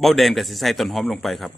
เบ้าแดงกับสิใส่ต้นหอมลงไปครับ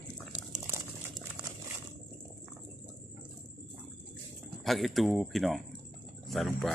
พักอีตูพี่น้องใส่ลงไป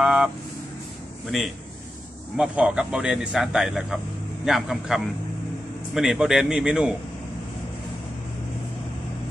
ครับมื่อนี้มาพอกับเบาเดนอีสานไต่แล้วครับย่ามคำคำมื่อนี้เบาเดนมีเมนู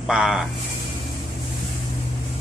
ปลา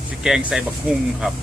สิแกงใส่บักฮุงครับ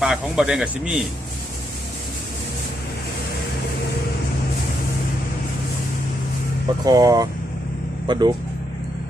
ปลาของเบาเดนกับซิมี่ปลาคอปลาดุก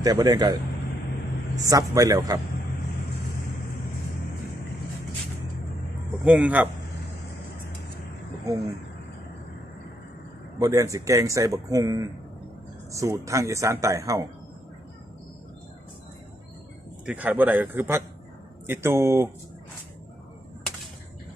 แต่เบาเดนกับซับไว้แล้วครับ บักฮุงครับบักฮุงบดเดนสิแกงใส่บักฮุงสูตรทางอีสานใต้เฮาที่ขาดบ่ได้ก็คือผักอีตู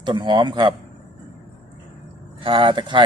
ต้นหอมครับคาตะไคร้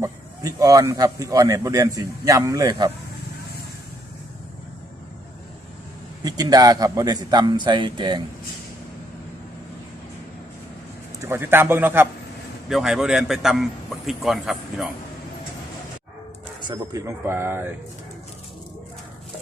บักพริกอ่อนครับพริกอ่อนเนี่ยบดเดนสิยำเลยครับ พริกกินดาครับบดเดนสิตำใส่แกงจะขอติดตามเบิ้งเนาะครับ เดี๋ยวไห้บดเดนไปตำบักพริกก่อนครับพี่น้อง ใส่บักพริกลงไป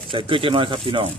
ใส่เกลือจังน้อยครับพี่น้อง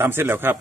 ตามเสร็จแล้วครับ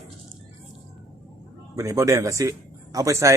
วันนี้บดเดนกับสิเอาไปใส่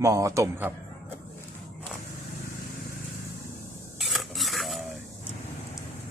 หม้อต้มครับ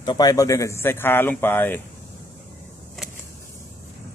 ต่อไปบดเดนกับสิใส่คาลงไป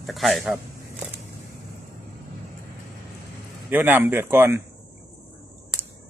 ตะไคร่ครับ เดี๋ยวนำเดือดก่อน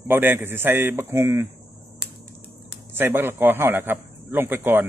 เบาแดงกับสิใส่บักฮุง ใส่บักละกอเห่าแหละครับ ลงไปก่อน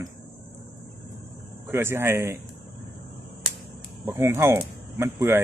เพื่อสิให้ บักฮงเห่ามันเปื่อย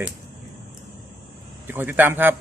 จะคอยติดตามครับ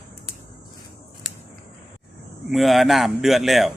เมื่อน้ำเดือดแล้ว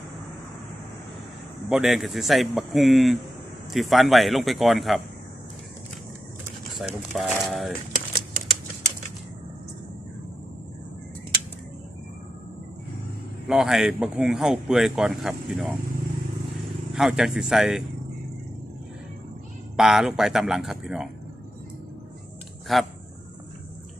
บ่แดงก็สิใส่บักฮงที่ฟันไหวลงไปก่อนครับ ใส่ลงไปรอให้บักฮุงเห่าเปื่อยก่อนครับพี่น้องเห่าจังสิใส่ปลาลงไปตามหลังครับพี่น้อง ครับ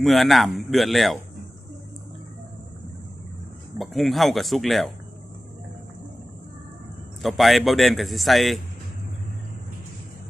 เมื่อน้ำเดือดแล้ว บักฮุ่งเห่ากับซุกแล้ว ต่อไปเบาเดนกับสิใส่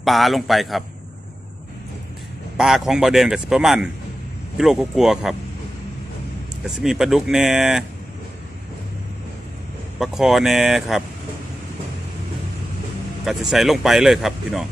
ปลาลงไปครับ ปลาของเบาเดนกับสิประมาณกิโลก็กลัวครับก็สิมีปลาดุกแน่ปลาคอแน่ครับก็สิใส่ลงไปเลยครับพี่น้อง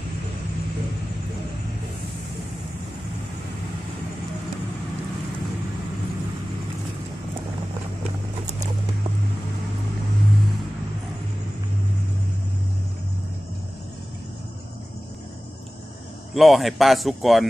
ล่อให้ปลาสุกก่อน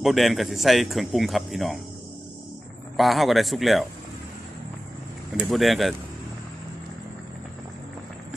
โบแดนกับสิใส่เครื่องปรุงครับพี่น้องปลาเฮาก็ได้สุกแล้วอันนี้โบแดนกับ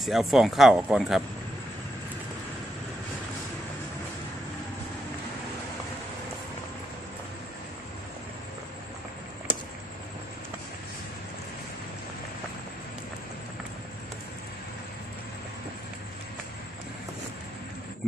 สิเอาฟองข้าวออกก่อนครับ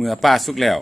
เมื่อป้าสุกแล้ว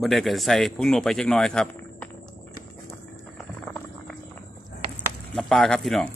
บดเด้ก็ใส่พุ่งนัวไปเล็กน้อยครับน้ำปลาครับพี่น้อง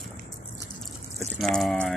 เล็กน้อย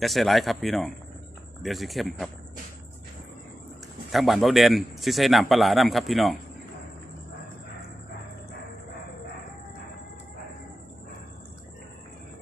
จะใส่หลายครับพี่น้อง เดี๋ยวสีเข้มครับทั้งบานเบาเดนซีใส่น้ำปลาน้ำครับพี่น้อง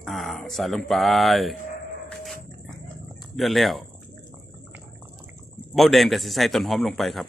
อ้าวใส่ลงไปเดือดแล้ว เบ้าแดงกับสิใส่ต้นหอมลงไปครับ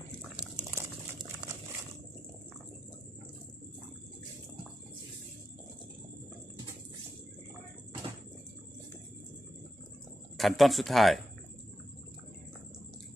ขั้นตอนสุดท้าย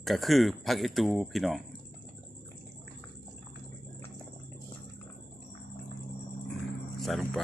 ก็คือพักไอตูพี่น้องใส่ลงไป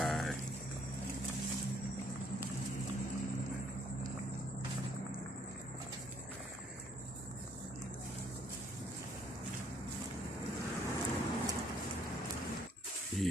ี่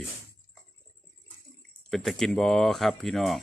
เป็นตะกินบอครับพี่น้อง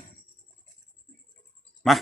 มา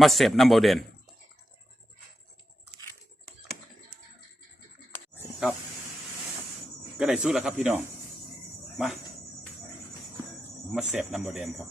มาเสพน้ำเบาเด่นครับ ก็ได้สู้แล้วครับพี่น้อง มา มาเสพน้ำเบาเด่นครับ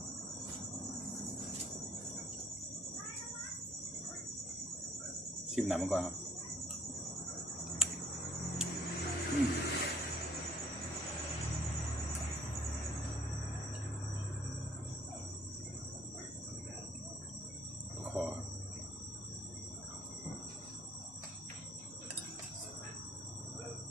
ชิมหนังมันก่อนครับ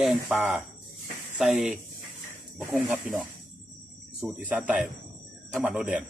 กงปลาใส่บะคุ้งครับพี่น้องสูตรอีสานใต้ทั้งมันโนแดน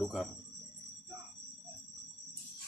ดุกครับ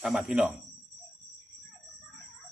อามาพี่น้อง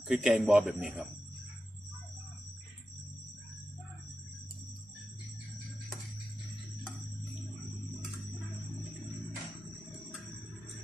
คือแกงบอแบบนี้ครับ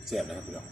เสียบนะครับพี่น้อง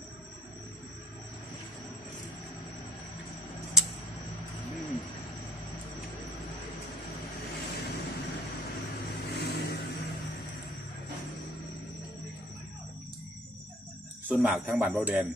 ส่วนมากทั้งบ้านเบาแดน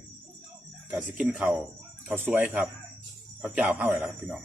กับสิกินเขาเขาสวยครับเขาเจ้าเฮ้าอะไรครับพี่น้อง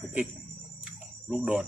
ลูกพริก ลูกโดด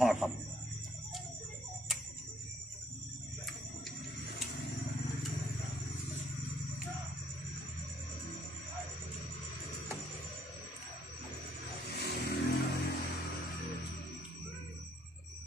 ห้องหอดครับ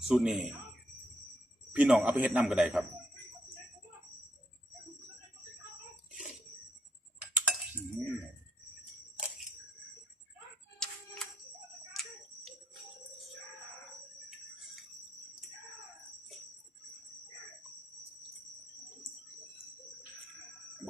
สูตรนี้พี่น้องเอาไปเฮ็ดน้ำก็ได้ครับ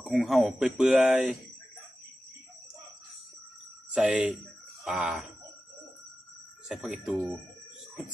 บักฮุงเฮาเปื่อยๆใส่ปลาใส่ผักอีตู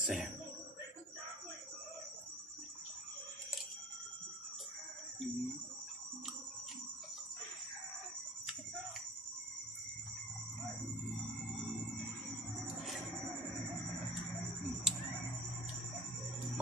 แซ่บ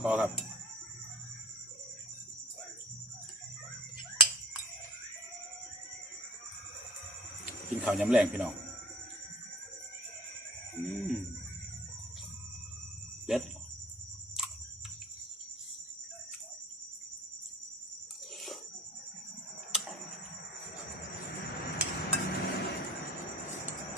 ขอครับ ข้าวยำแรงพี่น้อง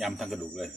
ยำทั้งกระดูกเลย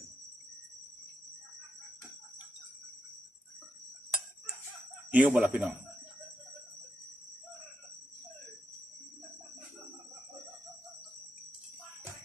หิวบ่ล่ะพี่น้อง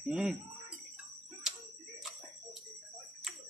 อืม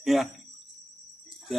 เฮียเสี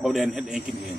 เบาเดนเฮ็ดเองกินเอง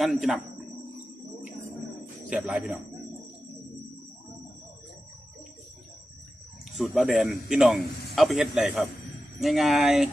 กันจะนำเสียบลายพี่น้อง สูตรบ้าแดนพี่น้อง เอาไปเฮ็ดได้ครับ ง่ายๆ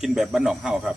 กินแบบบ้านหนองเฮาครับ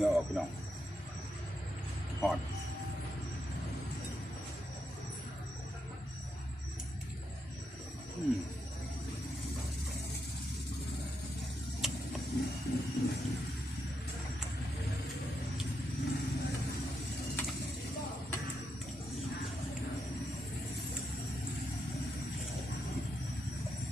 งื่อออกพี่น้องหอด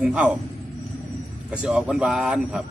หุงเฮาก็จะออกหวานๆครับ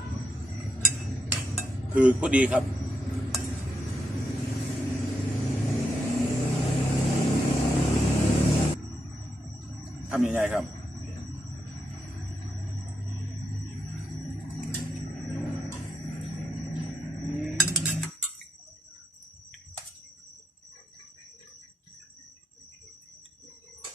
คือพอดีครับทำยังไงครับ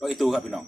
ก็อีตูครับพี่น้อง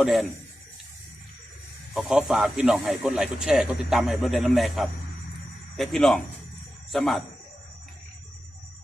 บาแดนขอขอฝากพี่น้องให้กดไลค์กดแชร์กดติดตามให้เบาแดนน้ำแน่ครับ แต่พี่น้องสามารถ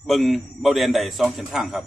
เบิ่งเบ้าแดนได้สองเส้นทางครับ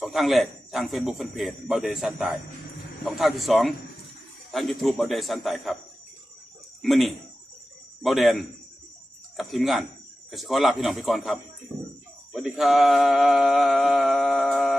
สองทางแรกทาง Facebook แฟนเพจเบ้าแดนสันตายสองทางที่สองทาง YouTube เบ้าแดนสันตายครับมื่อนี้เบ้าแดนกับทีมงานก็จะขอลาพี่น้องไปก่อนครับสวัสดีครั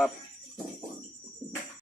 บ